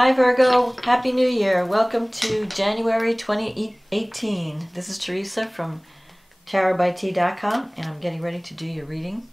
Hi Virgo, Happy New Year. Welcome to January 2018. This is Teresa from tarotbyt.com and I'm getting ready to do your reading,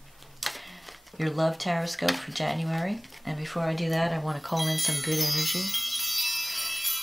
your love TarotScope for January. And before I do that, I want to call in some good energy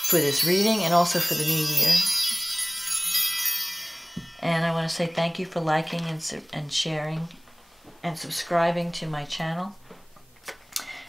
for this reading and also for the new year. And I want to say thank you for liking and, and sharing and subscribing to my channel.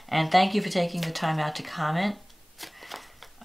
And thank you for taking the time out to comment.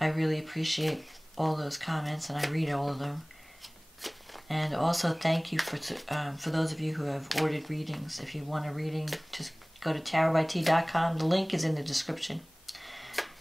I really appreciate all those comments and I read all of them. And also thank you for um, for those of you who have ordered readings. If you want a reading, just go to tarotbyt.com. The link is in the description.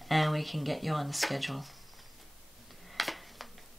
And we can get you on the schedule.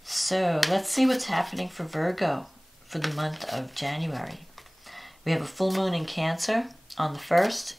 So let's see what's happening for Virgo for the month of January. We have a full moon in Cancer on the 1st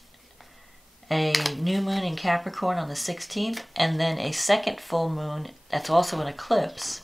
a new moon in Capricorn on the 16th, and then a second full moon that's also an eclipse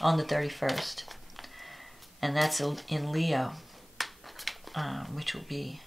on the 31st. And that's in Leo, um, which will be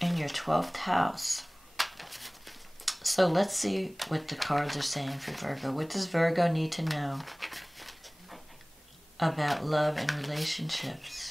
in your 12th house. So let's see what the cards are saying for Virgo. What does Virgo need to know about love and relationships?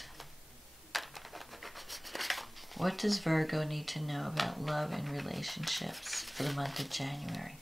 What does Virgo need to know about love and relationships for the month of January?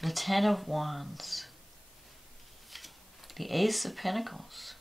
The Ten of Wands, the Ace of Pentacles,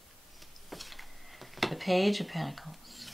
the Page of Pentacles,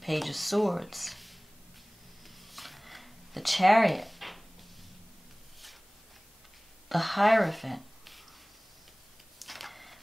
Page of Swords, chariot, the Hierophant,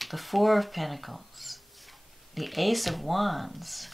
the Four of Pentacles, the Ace of Wands,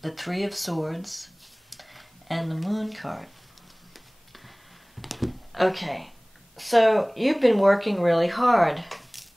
the Three of Swords, and the Moon card. Okay, so you've been working really hard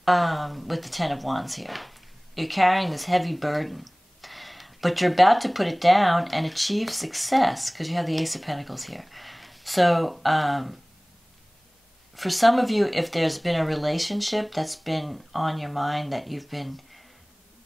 um, with the Ten of Wands here. You're carrying this heavy burden but you're about to put it down and achieve success because you have the Ace of Pentacles here. So, um, for some of you, if there's been a relationship that's been on your mind that you've been,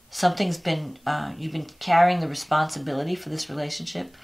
something's been, uh, you've been carrying the responsibility for this relationship,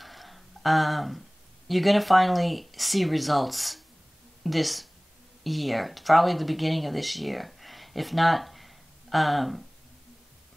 um, you're going to finally see results this year, probably the beginning of this year. If not, um,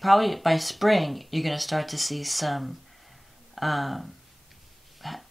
probably by spring, you're going to start to see some, um,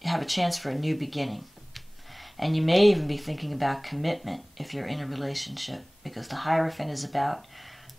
have a chance for a new beginning. And you may even be thinking about commitment if you're in a relationship, because the Hierophant is about,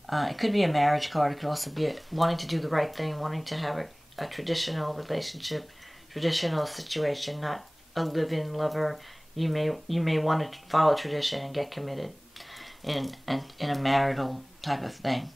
uh, it could be a marriage card, it could also be a, wanting to do the right thing, wanting to have a, a traditional relationship, traditional situation, not a live-in lover. You may you may want to follow tradition and get committed in, in, in a marital type of thing.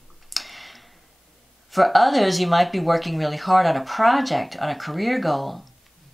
For others, you might be working really hard on a project, on a career goal,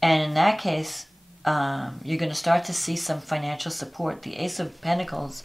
and in that case, um, you're going to start to see some financial support. The Ace of Pentacles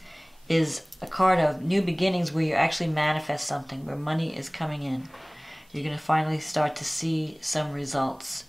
is a card of new beginnings where you actually manifest something, where money is coming in. You're going to finally start to see some results.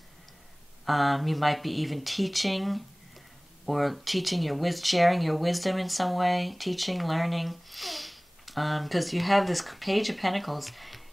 Um, you might be even teaching or teaching your sharing your wisdom in some way, teaching, learning. Because um, you have this Page of Pentacles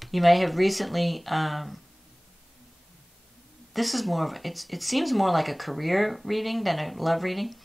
you may have recently, um, this is more of, it's, it seems more like a career reading than a love reading.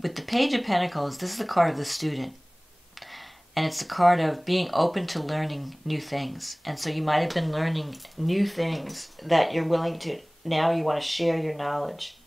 With the Page of Pentacles, this is the card of the student. And it's the card of being open to learning new things. And so you might have been learning new things that you're willing to, now you want to share your knowledge.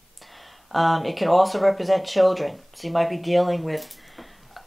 Um, it can also represent children. So you might be dealing with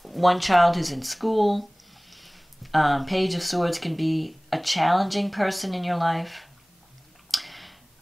one child who's in school, um, Page of Swords can be a challenging person in your life.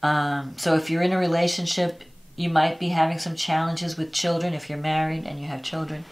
Um, so if you're in a relationship, you might be having some challenges with children if you're married and you have children.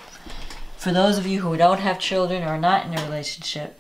For those of you who don't have children or are not in a relationship,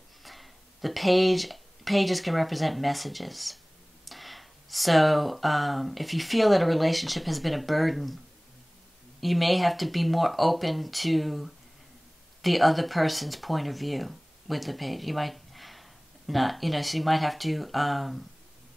the page pages can represent messages. So um, if you feel that a relationship has been a burden, you may have to be more open to the other person's point of view with the page. You might not, you know, so you might have to um,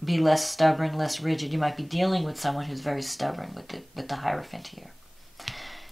be less stubborn, less rigid. You might be dealing with someone who's very stubborn with the, with the Hierophant here.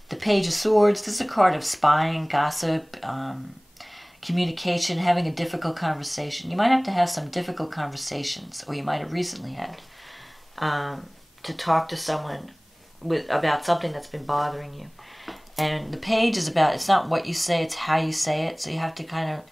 The Page of Swords, this is a card of spying, gossip, um, communication, having a difficult conversation. You might have to have some difficult conversations, or you might have recently had, um, to talk to someone with about something that's been bothering you. And the page is about, it's not what you say, it's how you say it. So you have to kind of,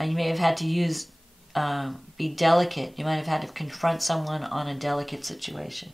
uh, you may have had to use, um, be delicate. You might have had to confront someone on a delicate situation.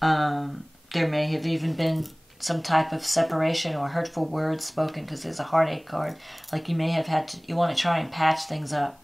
Um, there may have even been some type of separation or hurtful words spoken because there's a heartache card. Like you may have had to, you want to try and patch things up.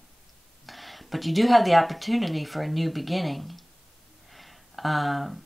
But you do have the opportunity for a new beginning. Um,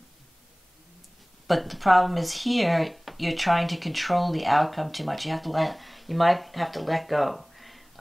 but the problem is here, you're trying to control the outcome too much. You have to let, you might have to let go.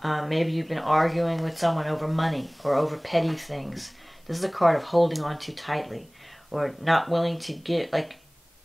Um, maybe you've been arguing with someone over money or over petty things. This is a card of holding on too tightly or not willing to give, like,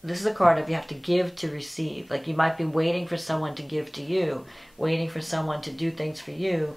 this is a card of you have to give to receive. Like you might be waiting for someone to give to you, waiting for someone to do things for you,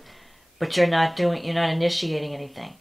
but you're not doing, you're not initiating anything.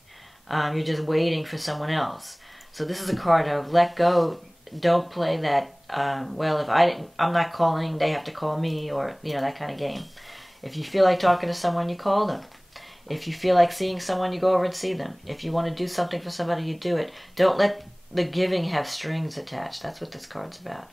Um, you're just waiting for someone else. So this is a card of let go. Don't play that. Um, well, if I didn't, I'm not calling. They have to call me, or you know that kind of game. If you feel like talking to someone, you call them. If you feel like seeing someone, you go over and see them. If you want to do something for somebody, you do it. Don't let the giving have strings attached. That's what this card's about.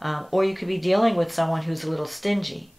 Um, or you could be dealing with someone who's a little stingy.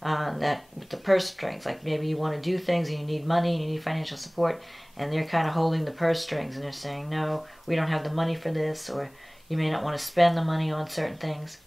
Uh, that with the purse strings, like maybe you want to do things and you need money and you need financial support, and they're kind of holding the purse strings and they're saying, no, we don't have the money for this, or you may not want to spend the money on certain things,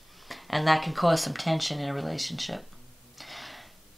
and that can cause some tension in a relationship.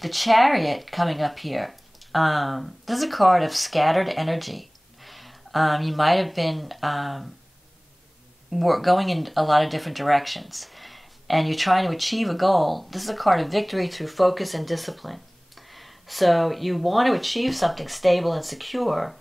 The chariot coming up here, um, this is a card of scattered energy. Um, you might have been um, going in a lot of different directions and you're trying to achieve a goal, this is a card of victory through focus and discipline. So you want to achieve something stable and secure,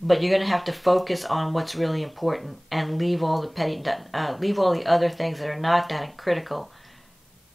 but you're going to have to focus on what's really important and leave all the petty, uh, leave all the other things that are not that critical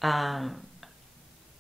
um,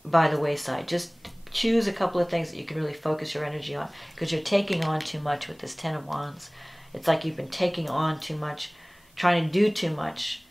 by the wayside. Just choose a couple of things that you can really focus your energy on because you're taking on too much with this Ten of Wands. It's like you've been taking on too much trying to do too much.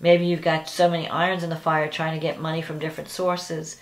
Maybe you've got so many irons in the fire trying to get money from different sources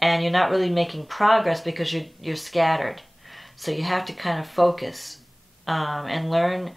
and you're not really making progress because you're, you're scattered. So you have to kind of focus um, and learn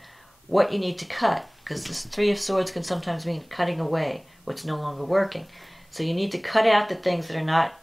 what you need to cut because this Three of Swords can sometimes mean cutting away what's no longer working. So you need to cut out the things that are not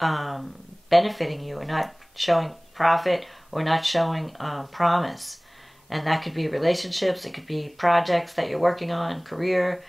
um, benefiting you or not showing profit or not showing um, promise. And that could be relationships, it could be projects that you're working on, career,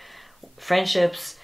friendships.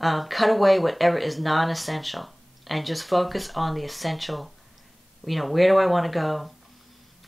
Um, cut away whatever is non essential and just focus on the essential. You know, where do I want to go?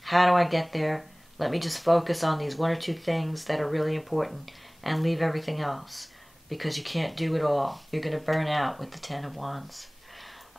How do I get there? Let me just focus on these one or two things that are really important and leave everything else because you can't do it all. You're going to burn out with the Ten of Wands.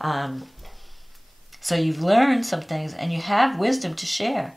Um, so you've learned some things and you have wisdom to share.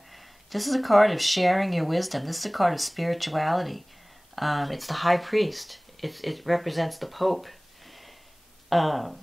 This is a card of sharing your wisdom. This is a card of spirituality. Um, it's the high priest. It, it represents the pope um,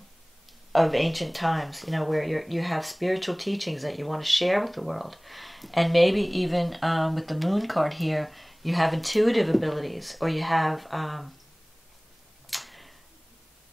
of ancient times, you know, where you you have spiritual teachings that you want to share with the world. And maybe even um, with the moon card here, you have intuitive abilities or you have, um,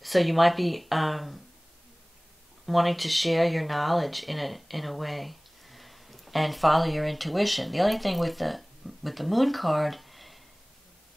so you might be um, wanting to share your knowledge in a, in a way and follow your intuition. The only thing with the with the moon card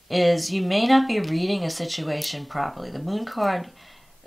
is you may not be reading a situation properly. The moon card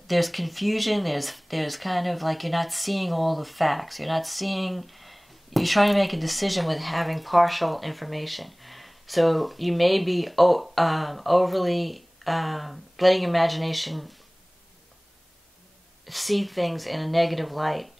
there's confusion, there's there's kind of like you're not seeing all the facts. You're not seeing you're trying to make a decision with having partial information. So you may be um, overly um, letting imagination see things in a negative light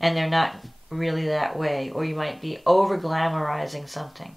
and they're not really that way, or you might be over glamorizing something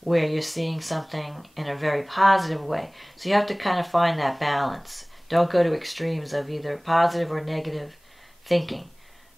where you're seeing something in a very positive way. So you have to kind of find that balance. Don't go to extremes of either positive or negative thinking.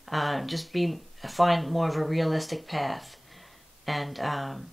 Uh, just be find more of a realistic path, and um,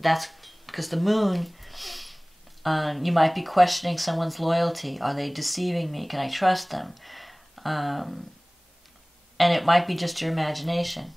that's because the moon. Um, you might be questioning someone's loyalty. Are they deceiving me? Can I trust them? Um, and it might be just your imagination.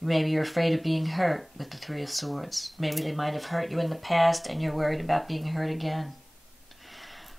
Maybe you're afraid of being hurt with the Three of Swords. Maybe they might have hurt you in the past and you're worried about being hurt again.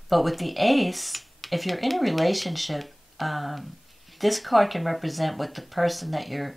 But with the ace, if you're in a relationship, um, this card can represent what the person that you're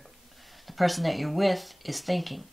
the person that you're with is thinking.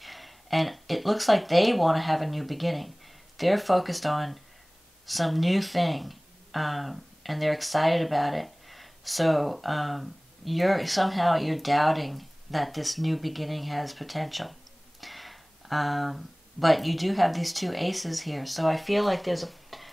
And it looks like they want to have a new beginning. They're focused on some new thing um, and they're excited about it. So um, you're somehow you're doubting that this new beginning has potential. Um, but you do have these two aces here, so I feel like there's a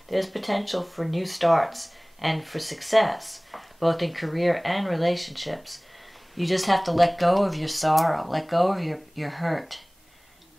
there's potential for new starts and for success, both in career and relationships. You just have to let go of your sorrow, let go of your your hurt,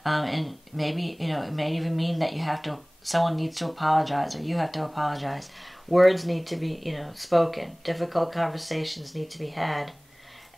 um, and maybe you know it may even mean that you have to someone needs to apologize or you have to apologize. Words need to be you know spoken. Difficult conversations need to be had,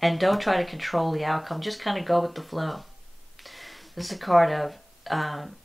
and don't try to control the outcome. Just kind of go with the flow. This is a card of um,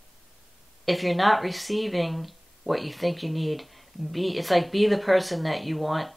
if you're not receiving what you think you need, be it's like be the person that you want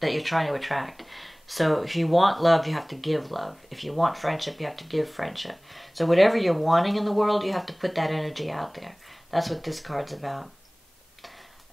that you're trying to attract. So if you want love, you have to give love. If you want friendship, you have to give friendship. So whatever you're wanting in the world, you have to put that energy out there. That's what this card's about.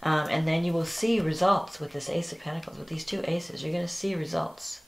Um, and then you will see results with this Ace of Pentacles, with these two aces. You're going to see results.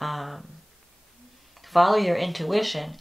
Um, follow your intuition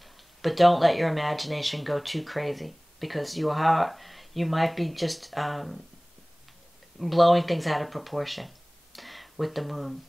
but don't let your imagination go too crazy because you are you might be just um, blowing things out of proportion with the moon.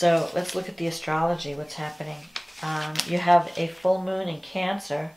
So let's look at the astrology, what's happening. Um, you have a full moon in Cancer,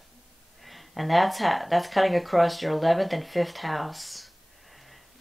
and that's that's cutting across your 11th and 5th house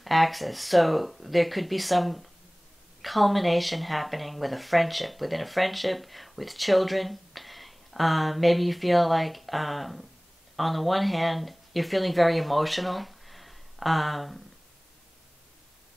axis. So there could be some culmination happening with a friendship, within a friendship, with children, um, maybe you feel like, um, on the one hand, you're feeling very emotional. Um,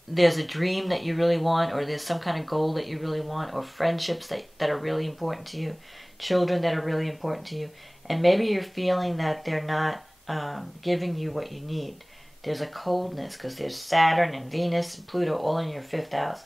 there's a dream that you really want, or there's some kind of goal that you really want, or friendships that, that are really important to you, children that are really important to you. And maybe you're feeling that they're not um, giving you what you need. There's a coldness because there's Saturn and Venus and Pluto all in your fifth house.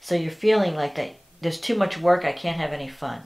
So you're feeling like that there's too much work, I can't have any fun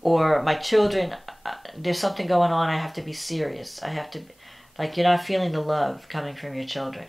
or my children uh, there's something going on i have to be serious i have to be, like you're not feeling the love coming from your children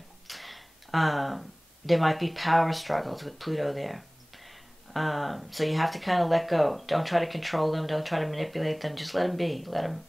um, there might be power struggles with pluto there. Um, so you have to kind of let go. Don't try to control them. Don't try to manipulate them. Just let them be. Let them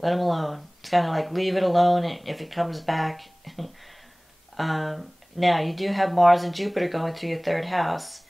let them alone. It's kind of like leave it alone and if it comes back um, now you do have mars and jupiter going through your third house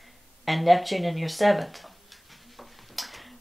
and neptune in your seventh.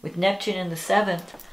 With Neptune in the seventh,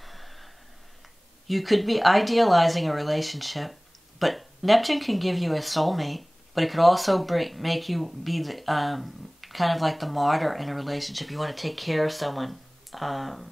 you could be idealizing a relationship, but Neptune can give you a soulmate, but it could also bring, make you be the, um, kind of like the martyr in a relationship. You want to take care of someone um,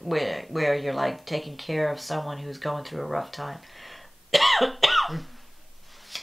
where, where you're like taking care of someone who's going through a rough time.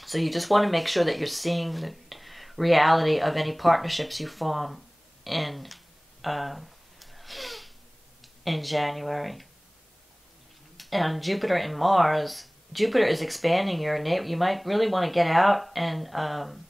so you just want to make sure that you're seeing the reality of any partnerships you form in uh, in January. And Jupiter and Mars, Jupiter is expanding your neighbor. You might really want to get out and um,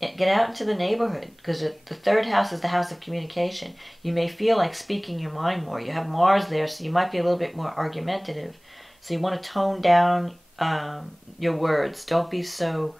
get out into the neighborhood because the third house is the house of communication. You may feel like speaking your mind more. You have Mars there, so you might be a little bit more argumentative. So you want to tone down um, your words. Don't be so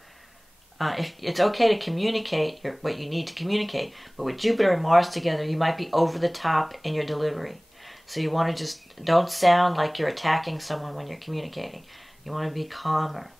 uh, if it's okay to communicate your, what you need to communicate, but with Jupiter and Mars together, you might be over the top in your delivery. So you want to just don't sound like you're attacking someone when you're communicating. You want to be calmer.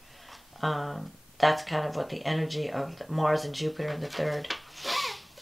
Um, that's kind of what the energy of Mars and Jupiter in the third.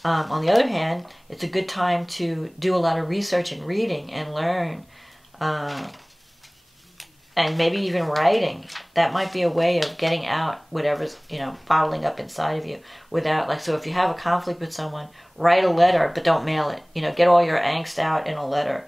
Um, on the other hand, it's a good time to do a lot of research and reading and learn uh, and maybe even writing that might be a way of getting out whatever's you know bottling up inside of you without like so if you have a conflict with someone write a letter but don't mail it you know get all your angst out in a letter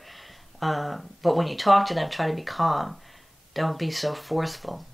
um, but when you talk to them try to be calm don't be so forceful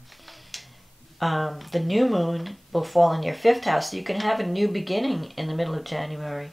um, the new moon will fall in your fifth house so you can have a new beginning in the middle of january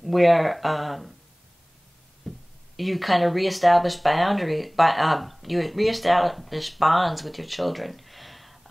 where um, you kind of reestablish boundary, by, uh, you reestablish bonds with your children.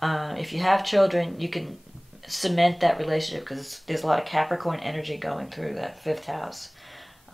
Uh, if you have children, you can cement that relationship because there's a lot of Capricorn energy going through that fifth house.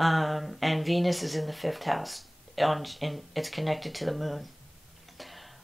Um, and Venus is in the fifth house. On, and it's connected to the moon.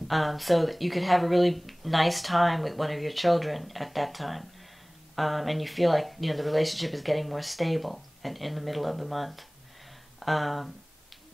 um, so you could have a really nice time with one of your children at that time. Um, and you feel like you know the relationship is getting more stable and in the middle of the month. Um,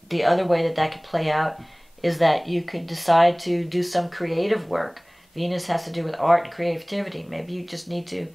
the other way that that could play out is that you could decide to do some creative work. Venus has to do with art and creativity. Maybe you just need to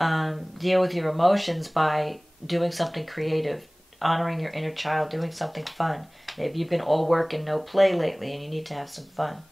um, deal with your emotions by doing something creative, honoring your inner child, doing something fun. Maybe you've been all work and no play lately and you need to have some fun.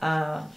Um,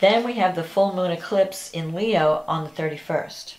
then we have the full moon eclipse in Leo on the 31st.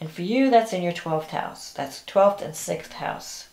And for you, that's in your 12th house. That's 12th and 6th house.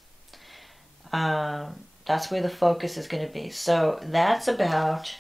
Um, that's where the focus is going to be. So that's about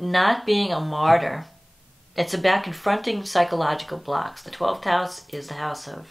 not being a martyr. It's about confronting psychological blocks. The 12th house is the house of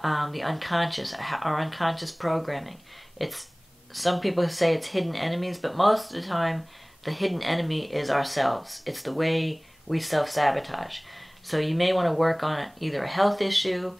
um, the unconscious, our unconscious programming. It's some people say it's hidden enemies, but most of the time, the hidden enemy is ourselves. It's the way we self sabotage. So you may want to work on either a health issue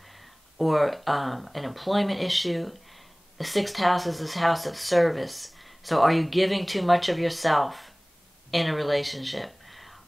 or um, an employment issue. The sixth house is this house of service. So are you giving too much of yourself in a relationship?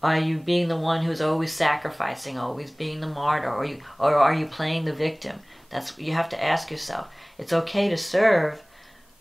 Are you being the one who's always sacrificing, always being the martyr, or you, or are you playing the victim? That's you have to ask yourself. It's okay to serve,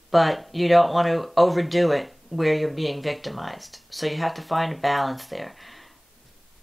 but you don't want to overdo it where you're being victimized. So you have to find a balance there.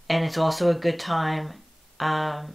And it's also a good time um,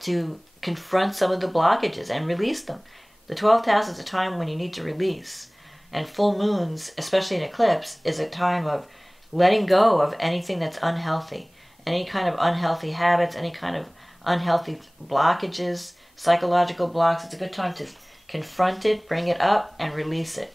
to confront some of the blockages and release them. The 12th house is a time when you need to release. And full moons, especially an eclipse, is a time of letting go of anything that's unhealthy. Any kind of unhealthy habits, any kind of unhealthy blockages, psychological blocks. It's a good time to confront it, bring it up, and release it.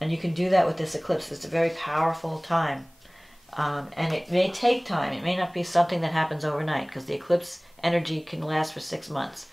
And you can do that with this eclipse. It's a very powerful time. Um, and it may take time. It may not be something that happens overnight because the eclipse energy can last for six months.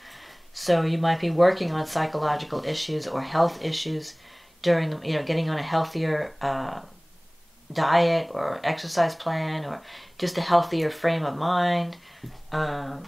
So you might be working on psychological issues or health issues during you know, getting on a healthier uh, diet or exercise plan or just a healthier frame of mind um,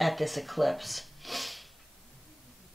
at this eclipse.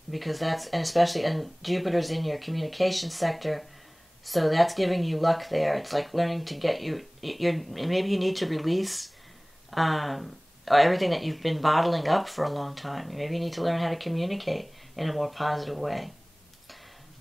Because that's and especially and Jupiter's in your communication sector so that's giving you luck there. It's like learning to get you you're maybe you need to release um, everything that you've been bottling up for a long time. Maybe you need to learn how to communicate in a more positive way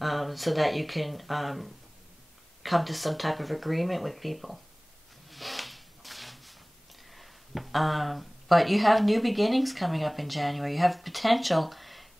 um, so that you can um, come to some type of agreement with people. Um, but you have new beginnings coming up in January. You have potential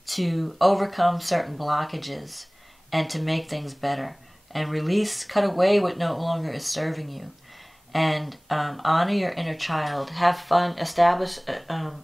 to overcome certain blockages and to make things better. And release, cut away what no longer is serving you. And um, honor your inner child. Have fun, establish uh, um,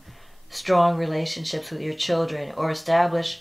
strong relationships with your children. Or establish,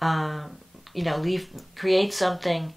um, you know, leave, create something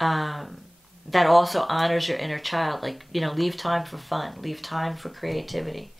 um, that also honors your inner child. Like, you know, leave time for fun, leave time for creativity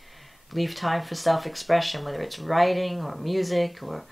leave time for self-expression, whether it's writing or music or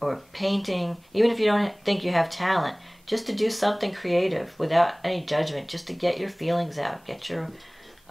or painting, even if you don't think you have talent, just to do something creative without any judgment, just to get your feelings out, get your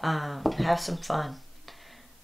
um, have some fun.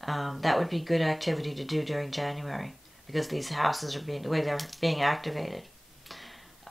Um, that would be good activity to do during January because these houses are being the way they're being activated.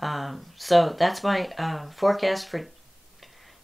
Um, so that's my uh, forecast for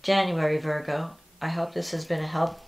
January, Virgo. I hope this has been a help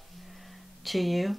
to you.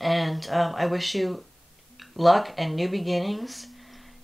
And um, I wish you luck and new beginnings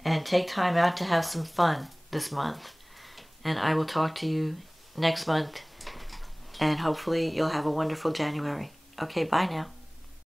and take time out to have some fun this month. And I will talk to you next month and hopefully you'll have a wonderful January. Okay, bye now.